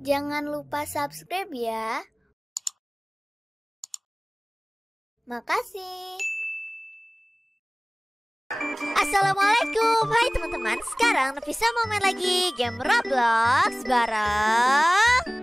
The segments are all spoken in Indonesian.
Jangan lupa subscribe ya. Makasih. Assalamualaikum Hai teman-teman Sekarang Nafisa mau main lagi game Roblox Bareng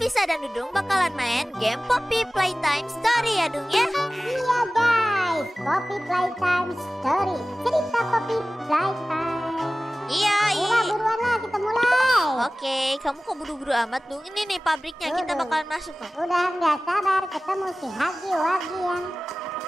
Nafisa dan Dudung bakalan main game Poppy Playtime Story ya Dung ya? Iya guys, Poppy Playtime Story. Cerita Poppy Playtime. Iya, iya buruan lah kita mulai. Oke, kamu kok buru-buru amat Dung? Ini nih pabriknya, kita Buru. bakalan masuk nih Udah nggak sabar. Ketemu si Hagi Wagi yang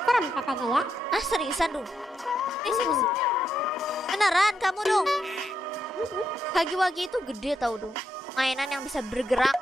serem katanya ya. Ah seriusan Dung? Ini serius Beneran kamu Dung? Hagi-wagi itu gede tau Dung. Mainan yang bisa bergerak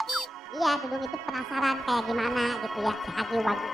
Iya Dudung itu penasaran kayak gimana gitu ya si Hagi Wagi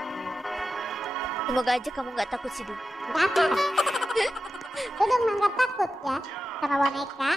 Semoga aja kamu gak takut sih Dung Nggak Dudung nggak takut ya sama boneka.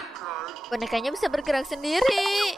Bonekanya bisa bergerak sendiri.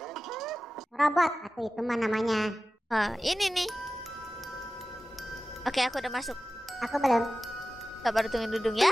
Robot atau itu mah namanya. Nah ini nih. Oke aku udah masuk. Aku belum. Sabar tungguin Dudung ya.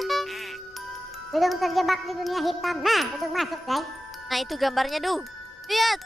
Dudung terjebak di dunia hitam. Nah Dudung masuk guys. Nah itu gambarnya Dung Lihat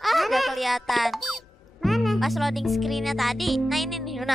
Ah gak kelihatan Mana? Pas loading screennya tadi Nah ini nih Oh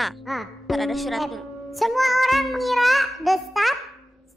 Ntar ada surat Eh, dulu Semua orang mengira The Staff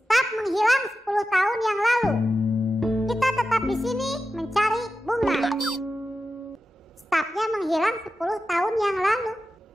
Staff menghilang 10 tahun yang lalu. Kita tetap di sini mencari bunga. Staffnya menghilang 10 tahun yang lalu,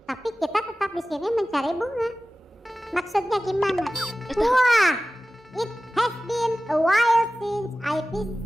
tapi kita tetap di sini mencari bunga. Maksudnya gimana? Wah, it has been a while since I vis-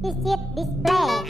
visit this place.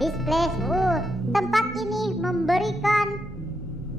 This place, uh, tempat ini memberikan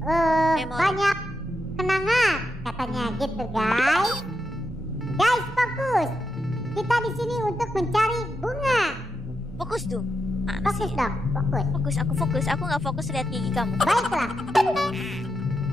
Memori. banyak kenangan, katanya gitu guys. Guys, fokus. Kita di sini untuk mencari bunga. Fokus Dung Mana sih Fokus dong, fokus. Fokus aku fokus Aku gak fokus lihat gigi kamu Baiklah.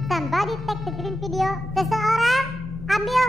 Somebody take the green video. Seseorang ambil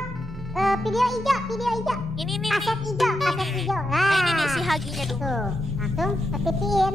eh, video hijau, video hijau, Ini nih kaset hijau, kaset hijau. Nah haginya Dung Tuh, langsung ketipiin.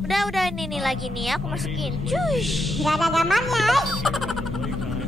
Udah udah ini nih lagi nih aku masukin Cush Gak ada gambarnya, eh.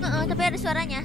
Heeh, tapi ada suaranya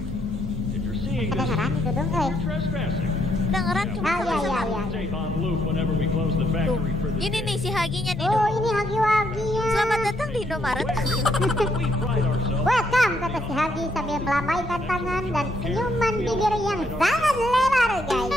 Kedengeran itu dong, eh. you're trespassing. Dengeran cuma Oh, iya, iya, iya. The Tuh, ini nih si haginya nih Oh, ini hagi-waginya. Selamat datang di Indomaret Welcome, kata si Hagi sambil melambaikan tangan dan senyuman bibir yang sangat lebar, guys.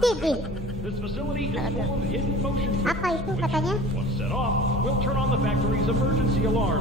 Tidih, Apa itu katanya?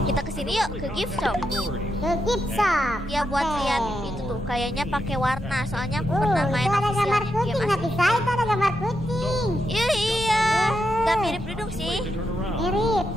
Kita ke sini yuk ke gift shop. Ke gift shop. Ya buat Oke. lihat itu tuh kayaknya pakai warna Soalnya aku Uh, pernah main itu ada gambar kucing, hati saya itu ada gambar kucing. Iya iya Gak mirip dudung sih. Mirip.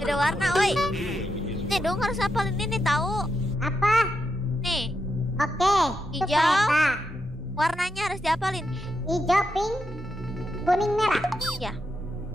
Beda warna woi Nih dong harus hafalin ini tahu apa? Nih Oke, itu Hijau. Warnanya harus dihafalin Hijau, pink, kuning, merah. Ya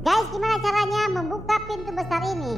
Guys, gimana caranya membuka pintu besar ini?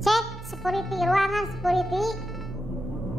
Cek security ruangan security.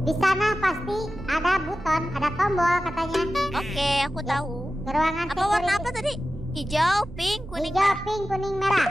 Di sana pasti ada buton, ada tombol katanya. Oke aku tahu Ke ruangan Apa warna security. apa tadi? Hijau, pink, kuning, Hijau, merah pink, kuning, merah.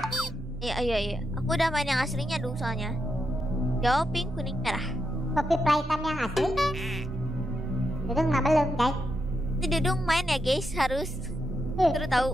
Iya iya iya Aku udah main yang aslinya dong soalnya Hijau, pink, kuning, merah Kopi playtime yang asli. Dudung mah belum, guys. Ini Dudung main ya guys harus Eh, Terus tahu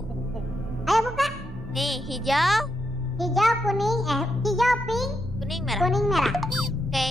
Ayo buka. Nih hijau, Hijau, kuning, eh hijau, pink, kuning, merah kuning, merah. Oke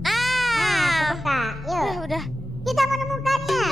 Nah, Nah buka. Yuk, Udah udah kita menemukannya.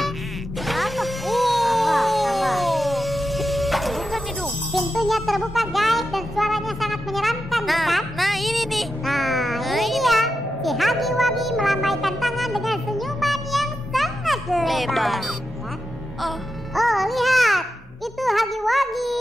Apa? Oh. Bukan nih dong Pintunya terbuka, guys, dan suaranya sangat menyeramkan, Nah, bukan? nah ini nih Nah, Nah, ini ini. dia. Si Hagi Wagi melambaikan tangan dengan senyuman yang sangat lebar. Lebar. Oh. Oh, lihat. Itu Hagi Wagi.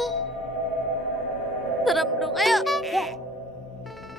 serem dong. Ayo. Yuk,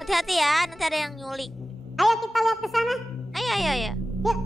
hati-hati ya nanti ada yang nyulik ayo kita lihat ke sana. Ayo ayo ayo. Yuk.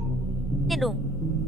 Ini dong.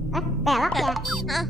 Eh, belok ya. Nah,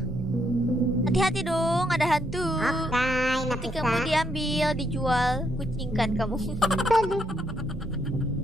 Hati-hati dong ada hantu. Oke, Nanti Nafisa. kamu diambil dijual. Kucingkan kamu.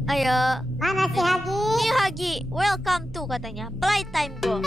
Ayo. Mana si Hagi? Ini Hagi? Welcome to katanya. Playtime go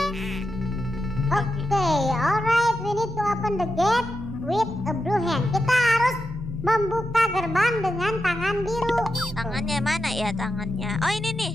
Oke, alright. We need to open the gate with a blue hand. Kita harus membuka gerbang dengan tangan biru. Tangannya mana ya tangannya? Oh ini nih.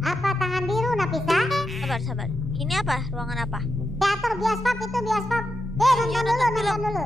Apa tangan biru, Nafisa? Sabar sabar. Ini apa? Ruangan apa? Teater bioskop itu bioskop. Eh, nonton Iya, dulu, nonton film. nonton dulu.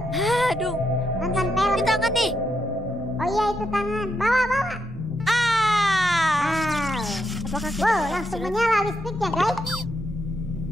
Aduh, Nonton film. di tangan nih. Oh iya itu tangan. Bawa, bawa. Ah. Wow. Apakah kita Wow, langsung menyala listriknya, guys.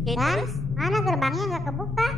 Oke, Dan terus mana gerbangnya nggak kebuka?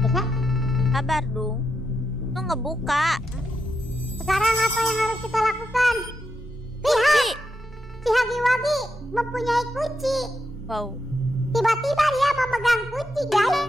Bisa? kabar dong. Lu ngebuka. Sekarang apa yang harus kita lakukan? Lihat, Kunci. si Hagiwagi mempunyai kunci. Wow. Tiba-tiba dia memegang kunci, guys.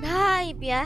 Gaib ya.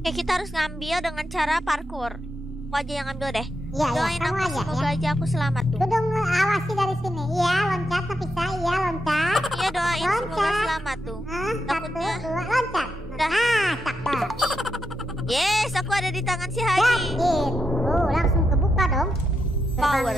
Oke, kita harus ngambil dengan cara parkour. Aku aja yang ngambil deh. Iya, iya, Doain kamu aku aja semoga ya. aja aku selamat. Dudung awasi dari sini. Iya, loncat bisa. Iya, loncat. Iya doain semoga selamat tuh. Ah, satu, Takutnya. dua, loncat. Dah. Ah, cakep. Yes, aku ada di tangan si Ya, Hagi. gitu. Langsung kebuka dong. Power.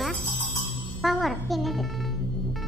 Power, sini.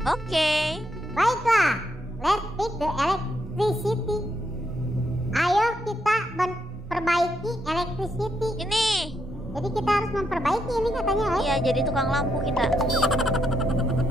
Oke. Baiklah, let's pick the electricity. Ayo kita memperbaiki electricity. Ini. Jadi kita harus memperbaiki ini katanya, eh. Iya, jadi tukang lampu kita.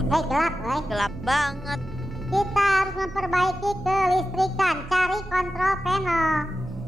Eh, gelap, eh. Gelap banget. Kita harus memperbaiki kelistrikan. Cari kontrol panel.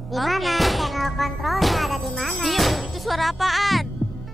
Di Oke. mana panel kontrolnya ada di mana? Diam, itu suara apaan?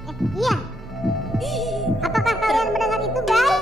Eh, iya. Apakah kalian mendengar itu, guys?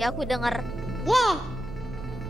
Ya aku denger. Yeah.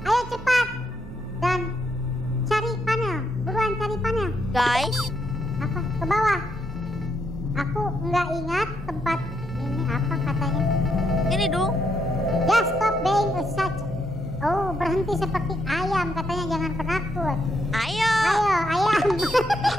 Ayo cepat dan cari panel. Buruan cari panel. Guys, Apa? Ke bawah. Nggak ingat tempat ini apa katanya. ini dong. Just stop being a such. Oh, berhenti seperti ayam katanya jangan penakut. Ayo. Ayo, ayam.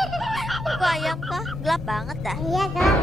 Kok ayam kah? Gelap banget dah. iya, gelap.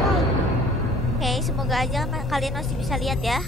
Oke, semoga aja kalian masih bisa lihat ya.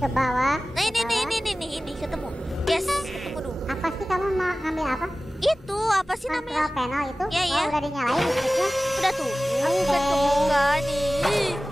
Ke bawah. Nah ini ini nih, nih, ini ketemu. Yes, ketemu dong. Apa sih kamu mau ngambil apa? Itu apa sih namanya? Kontrol panel itu? Iya, oh, iya. udah dinyalain listriknya. Udah tuh. Oke. Kan kebuka nih.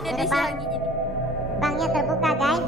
Hagi nih. Banknya terbuka, guys.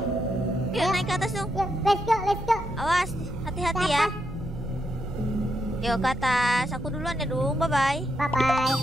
Yuk naik ke atas dong. Yuk, let's go, let's go. Awas, hati-hati ya. Yuk ke atas. Aku duluan ya dong. Bye bye. Bye bye.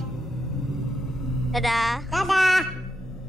Dadah. Dadah.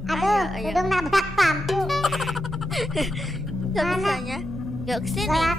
Aduh, Ayo, ayo. Dudung nabrak lampu. Gak bisanya. Yuk ke sini. Gelap,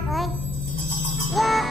Nah,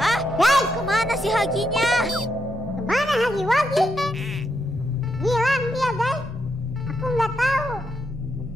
Ah, guys, ke mana si Haginya? ke mana Hagi Wagi? Hilang dia, guys. Aku nggak tahu.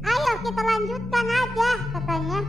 Ayo kita lanjutkan aja, katanya.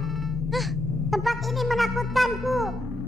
Tempat ini menakutkanku.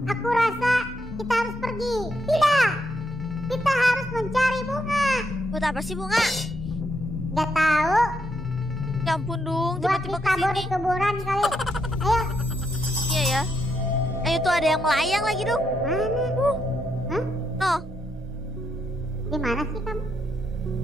Aku rasa kita harus pergi. Tidak. Kita harus mencari bunga. Buat apa sih bunga? Nggak tahu. Ya ampun Buat tiba-tiba ditabur ke sini. di kuburan kali. Ayo, Iya ya. Ayo tuh ada yang melayang lagi dong. mana? Hah? Noh, Di mana sih kamu?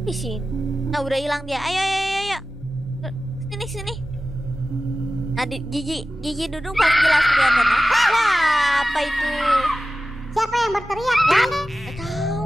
di sini. Nah udah hilang dia. Ayo ayo ayo ayo. Sini sini. Nah di, gigi gigi dudung paling jelas kelihatan ya. Wah apa itu? Siapa yang berteriak, guys? Gak tahu.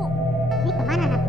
Ini ke mana nanti?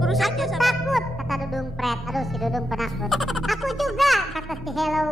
Terus aja sampai. Takut, kata Dudung Pret. Aduh, si Dudung penakut. Aku juga, kata si Hello.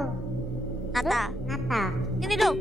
Nata. Natal. Ini dong.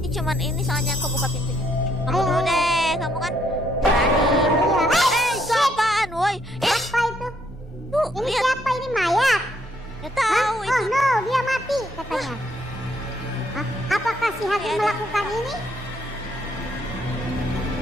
Ini cuman ini soalnya yang kebuka pintunya. Kamu Ayo, dulu deh. Kamu kan berani. Iya. Eh itu apaan woi? Eh Apa itu? tuh Ini lihat. siapa ini mayat? Gak Hah? tahu Oh itu. no, dia mati katanya. Hah? Apakah si Hakim ada- melakukan ini?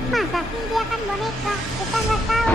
Masa sih dia kan boneka? Kita nggak tahu.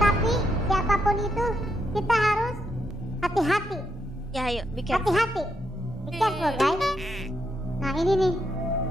Tapi siapa pun itu, kita harus hati-hati. Ya ayo careful. Hati-hati. Be careful, guys. Nah, ini nih.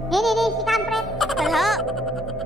Ini nih si kampret. Padahal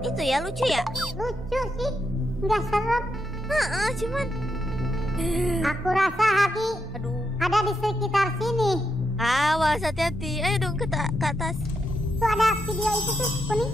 itu ya lucu ya. Lucu sih. Nggak serem. Heeh, cuman Aku rasa Hagi aduh. ada di sekitar sini. Awas hati-hati. Ayo dong ke, ta- ke atas. Tuh ada video itu tuh, kuning.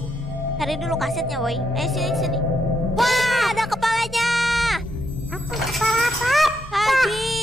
Cari dulu kasetnya, woi. Eh sini sini. Wah, ada kepalanya. Apa kepala apa? Haji.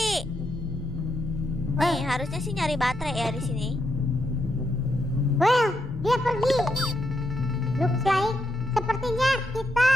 Nih, harusnya sih nyari baterai ya di sini. Pergi. Looks like sepertinya kita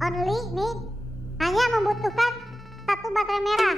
only need hanya membutuhkan satu baterai merah.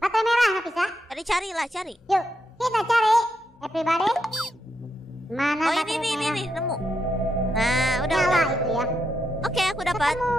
Baterai merah, Nafisa. Cari cari lah, cari. Yuk, kita cari. Everybody. Mana Oh, ini baterai nih, ini merah? nih, nemu. Nah, udah Nyala udah. itu ya. Oke, aku dapat. Ketemu.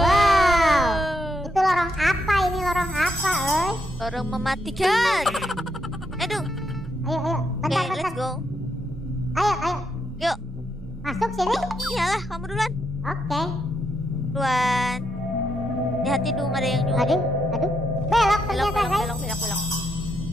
Wow. Itu lorong apa ini? Lorong apa, eh? Orang mematikan. Eh, dong. Ayo, ayo. Bentar, let's bentar. go. Ayo, ayo. Yuk. Masuk sini. Iyalah, kamu duluan. Oke. Duluan. Hati-hati dong ada yang nyuruh. Aduh, aduh. Belok Belok, ternyata, belok, guys. belok, belok, belok.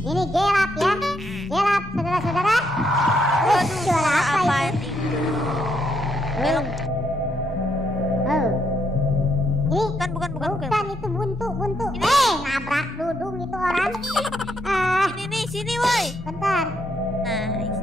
Ini gelap ya. Gelap, saudara-saudara. Wih, Waduh, suara apa apa itu? Belok. Oh. Ini Bukan, bukan, bukan, bukan. bukan itu buntu, buntu. Ini. Eh, nabrak dudung itu orang. Ah, Ini nih, sini woi. bentar. Nice.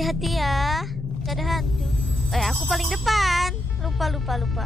Hati-hati ya. Gak ada hantu. Eh, aku paling depan. Lupa, lupa, lupa.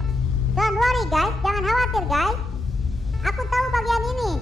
Don't worry guys, jangan khawatir guys. Aku tahu bagian ini.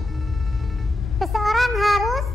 Seseorang harus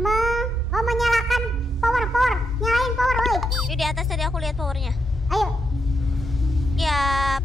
me oh, menyalakan power power, nyalain power, woi. Ini di atas tadi aku lihat powernya. Ayo, Yap.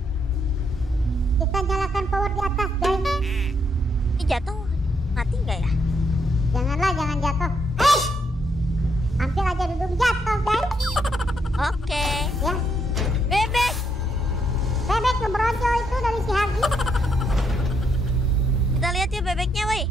kita nyalakan power di atas guys. Ini jatuh. Mati nggak ya? Janganlah, jangan jatuh. Eh, hampir aja duduk jatuh guys. Oke. Ya, Bebek. bebek ngebrojol itu dari si Hagi. Kita lihat yuk bebeknya, woi.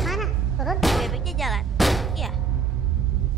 Mana? Turun. Bebeknya jalan. Iya.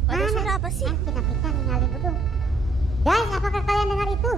Waduh, suara apa sih? Kita kita ninggalin dudung. Guys, apakah kalian dengar itu?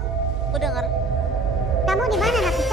Aku dengar. Kamu di mana, Nafisa?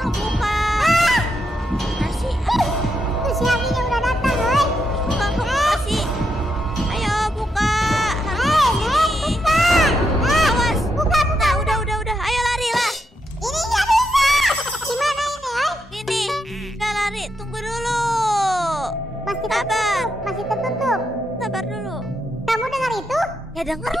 Denger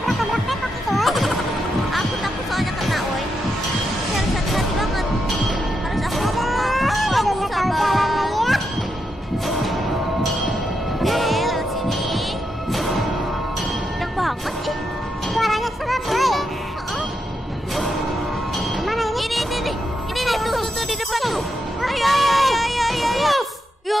Ayo ayo ayo ayo ayo. ayo. Yes. Yo.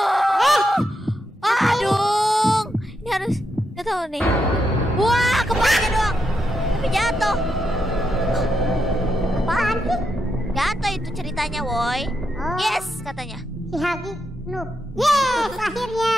Aduh. Ini harus nggak tahu nih. Wah, kepalanya doang. Tapi jatuh. Apaan sih? Jatuh itu ceritanya, woi. Oh, Yes, katanya. Si Hagi noob. Yes, akhirnya.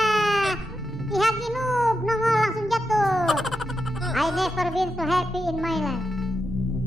Si Hagi noob nongol langsung jatuh. I never been so happy in my life.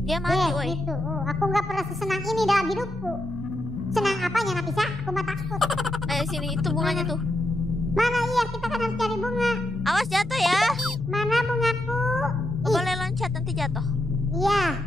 Dia mati, Yes, woi. itu. Oh, aku nggak pernah sesenang ini dalam hidupku. Senang apanya, Nafisa? Aku mah takut. Ayo sini, itu bunganya tuh. Mana iya, kita kan harus cari bunga. Awas jatuh ya. Mana bungaku? Ih, boleh loncat nanti jatuh. iya.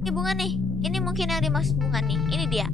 Ini bunga nih. Ini mungkin yang dimaksud bunga nih. Ini dia.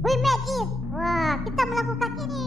We made it. Wah, kita melakukan ini.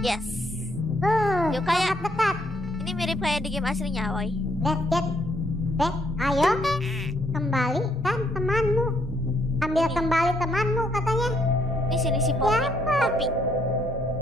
Yes. Oh, Yuk, kayak- dekat. Ini mirip kayak di game aslinya, woi. Let's get back. Ayo, kembalikan temanmu. Ambil Ini. kembali temanmu katanya. Ini sini si Poppy. Siapa? Poppy.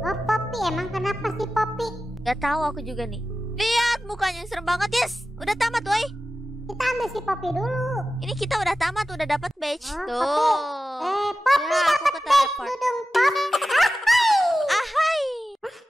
Oh, Poppy. Emang kenapa si Poppy? Gak tahu aku juga nih. Lihat mukanya serem banget, yes. Udah tamat, woi. Kita ambil si Poppy dulu. Ini kita udah tamat, udah dapat badge. Oh, Tuh. Eh, Poppy Ya, aku dapat ke badge teleport. dudung pop. Ahai. Ahai.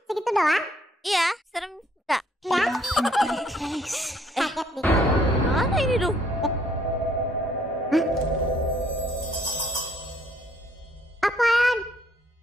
Segitu doang? Iya, serem gak? Ya. Eh. Kaget dikit. Mana ini dong?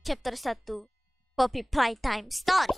Chapter 1. Poppy Playtime Story.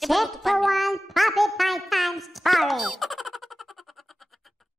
Chapter penutupannya. 1 Puppy Playtime Story.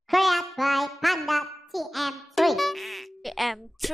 Created by Panda TM3. PM3.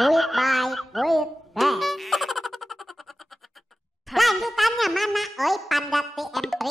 Built by Build Bang. Lanjutannya mana? Oi, Panda TM3.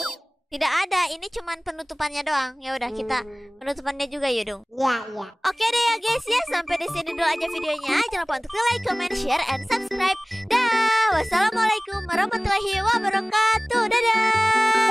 Tidak ada, ini cuman penutupannya doang. Ya udah kita penutupannya juga ya dong. Iya, iya. Oke deh ya guys ya, sampai di sini dulu aja videonya. Jangan lupa untuk like, comment, share, and subscribe. Dah, wassalamualaikum warahmatullahi wabarakatuh. Dadah.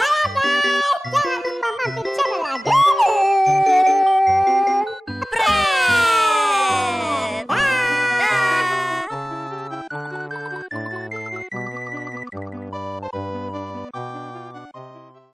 Dadah. Jangan lupa mampir